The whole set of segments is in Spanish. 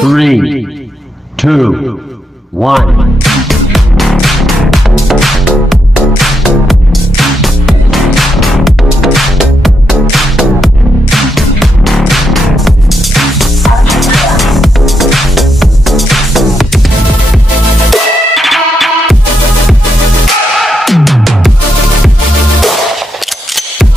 Three, two, one.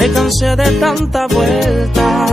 Me cansé de tanta vuelta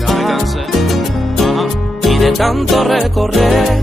Ya me cansé. Ajá. y de tanto recorrer.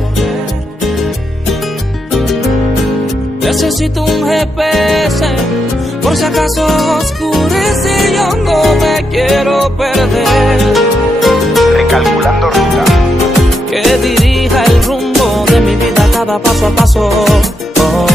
Necesito un GPS por si acaso oscurece yo no me quiero perder. Recalculando ruta. Que dirija el rumbo de mi vida cada paso a paso oh, oh,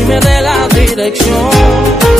y me dé la dirección.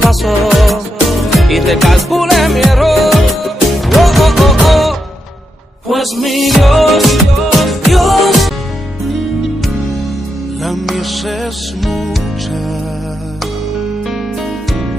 Paso y recalcule mi error. Oh, oh, oh, oh. Pues mi Dios, Dios, La mies es mucha,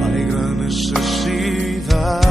hay gran necesidad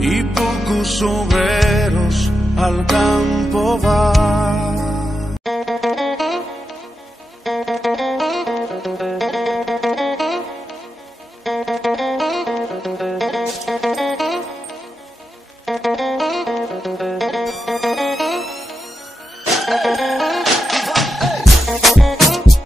y pocos obreros al campo van.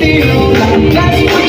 tiro la